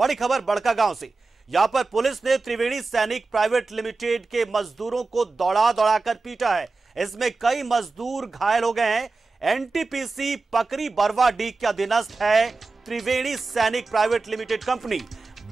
बड़ी खबर बड़का गाँव से। यहाँ पर पुलिस ने त्रिवेणी सैनिक प्राइवेट लिमिटेड के मजदूरों को दौड़ा दौड़ाकर पीटा है। इसमें कई मजदूर घायल हो गए हैं। एनटीपीसी पकरी बरवा डी का अधीनस्थ है त्रिवेणी सैनिक प्राइवेट लिमिटेड कंपनी।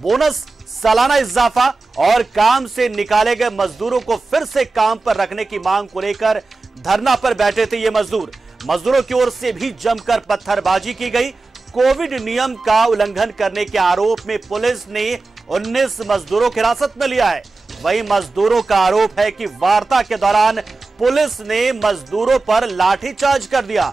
बोनस, सालाना इजाफा और काम से निकाले गए मजदूरों को फिर से काम पर रखने की मांग को लेकर धरना पर बैठे थे ये मजदूर। मजदूरों की ओर से भी जमकर पत्थरबाजी की गई कोविड नियम का उल्लंघन करने के आरोप में पुलिस ने 19 मजदूरों की हिरासत में लिया है। वही मजदूरों का आरोप है कि वार्ता के दौरान पुलिस ने मजदूरों पर लाठीचार्ज कर दिया।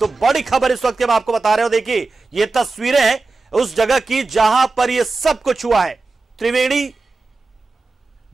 तो बड़ी खबर इस वक्त हम आपको बता रहे हो। देखिए, ये तस्वीरें हैं उस जगह की जहाँ पर ये सब कुछ हुआ है। त्रिवेणी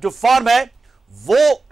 जो फॉर्म है, वो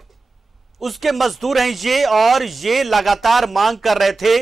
उसके मजदूर हैं ये और ये लगातार मांग कर रहे थे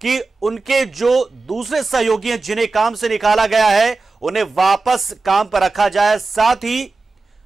कि उनके जो दूसरे सहयोगी हैं, जिन्हें काम से निकाला गया है, उन्हें वापस काम पर रखा जाए। साथ ही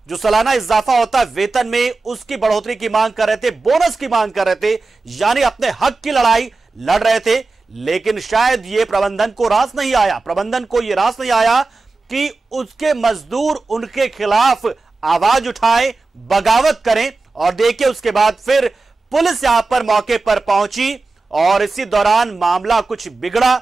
जो सालाना इजाफा होता है वेतन में, उसकी बढ़ोतरी की मांग कर रहे थे, बोनस की मांग कर रहे थे, यानी अपने हक की लड़ाई लड़ रहे थे। लेकिन शायद ये प्रबंधन को रास नहीं आया, प्रबंधन को यह रास नहीं आया कि उसके मजदूर उनके खिलाफ आवाज़ उठाए, बगावत करें और देखिए उसके बाद फिर पुलिस यहाँ पर मौके पर पहुँची। और इसी दौरान मामला कुछ बिगड़ा,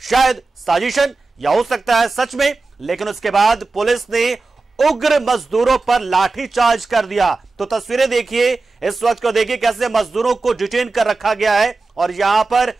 शायद साजिशन, या हो सकता है सच में, लेकिन उसके बाद पुलिस ने उग्र मजदूरों पर लाठीचार्ज कर दिया। तो तस्वीरें देखिए, इस वक्त को देखिए कैसे मजदूरों को डिटेन कर रखा गया है और यहाँ पर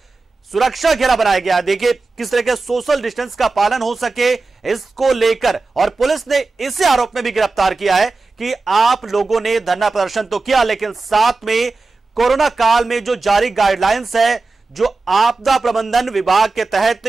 सुरक्षा घेरा बनाया गया है। देखिए, किस तरह के सोशल डिस्टेंस का पालन हो सके इसको लेकर। और पुलिस ने इसे आरोप में भी गिरफ़्तार किया है कि आप लोगों ने धरना प्रदर्शन तो किया, लेकिन साथ में कोरोना काल में जो जारी गाइडलाइंस है, जो आपदा प्रबंधन विभाग के तहत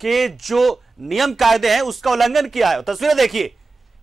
के जो नियम कायदे हैं, उसका उल्लंघन किया है। तस्वीरें देखिए,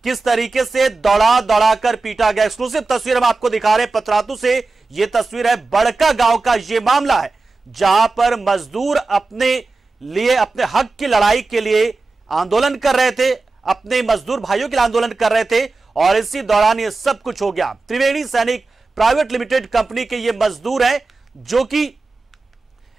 किस तरीके से दौड़ा दौड़ाकर पीटा गया। एक्सक्लूसिव तस्वीर हम आपको दिखा रहे पत्रातु से। यह तस्वीर है बड़का गाँव का यह मामला है, जहाँ पर मजदूर अपने लिए, अपने हक की लड़ाई के लिए आंदोलन कर रहे थे, अपने मजदूर भाइयों के लिए आंदोलन कर रहे थे, और इसी दौरान ये सब कुछ हो गया। त्रिवेणी सैनिक प्राइवेट लिमिटेड कंपनी के ये मजदूर हैं, जो कि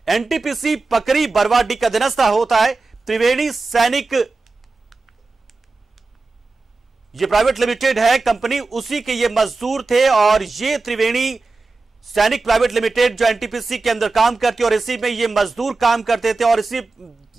एनटीपीसी पकरी बरवाडी का दिनस्थ होता है। त्रिवेणी सैनिक, ये प्राइवेट लिमिटेड है, कंपनी उसी के ये मजदूर थे और ये त्रिवेणी सैनिक प्राइवेट लिमिटेड जो एनटीपीसी के अंदर काम करती है और इसी में ये मजदूर काम करते थे और इसी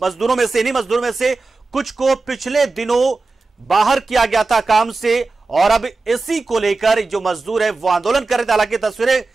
मजदूरों में से, इन्हीं मजदूरों में से कुछ को पिछले दिनों बाहर किया गया था काम से। और अब इसी को लेकर जो मजदूर है, वो आंदोलन कर रहे थे। हालाँकि तस्वीरें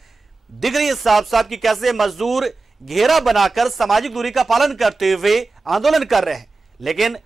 दिख रही है साफ़ साफ़ कि कैसे मजदूर घेरा बनाकर सामाजिक दूरी का पालन करते हुए आंदोलन कर रहे हैं। लेकिन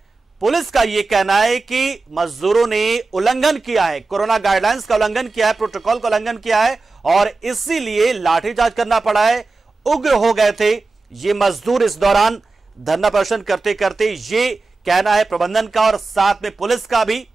पुलिस का यह कहना है कि मजदूरों ने उल्लंघन किया है। कोरोना गाइडलाइंस का उल्लंघन किया है, प्रोटोकॉल का उल्लंघन किया है और इसीलिए लाठीचार्ज करना पड़ा है। उग्र हो गए थे ये मजदूर इस दौरान धरना प्रदर्शन करते करते ये कहना है प्रबंधन का और साथ में पुलिस का भी।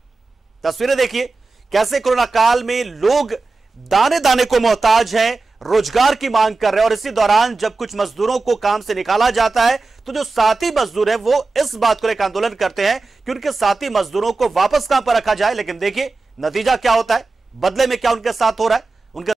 तस्वीरें देखिए। कैसे कोरोना काल में लोग दाने दाने को मोहताज हैं, रोज़गार की मांग कर रहे हैं और इसी दौरान जब कुछ मजदूरों को काम से निकाला जाता है तो जो साथी मजदूर है, वो इस बात को लेकर आंदोलन करते हैं कि उनके साथी मजदूरों को वापस काम पर रखा जाए। लेकिन देखिए, नतीजा क्या होता है? बदले में क्या उनके साथ हो रहा है?